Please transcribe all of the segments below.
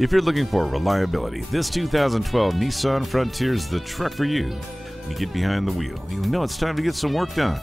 If you're looking for reliability, this 2012 Nissan Frontier is the truck for you. When you get behind the wheel, you know it's time to get some work done.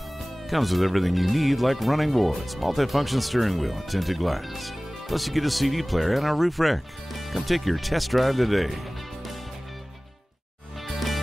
Comes with everything you need like running boards, multifunction steering wheel, tinted glass. Plus you get a CD player and a roof rack. Come take your test drive today.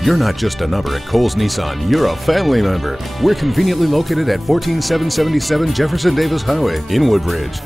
You're not just a number at Cowles Nissan, you're a family member. We're conveniently located at 14777 Jefferson Davis Highway in Woodbridge.